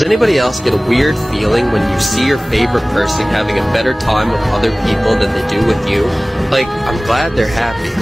Does anybody else get a weird feeling when you see your favorite person having a better time with other people than they do with you? Like, I'm glad they're happy,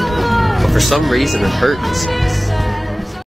but for some reason it hurts.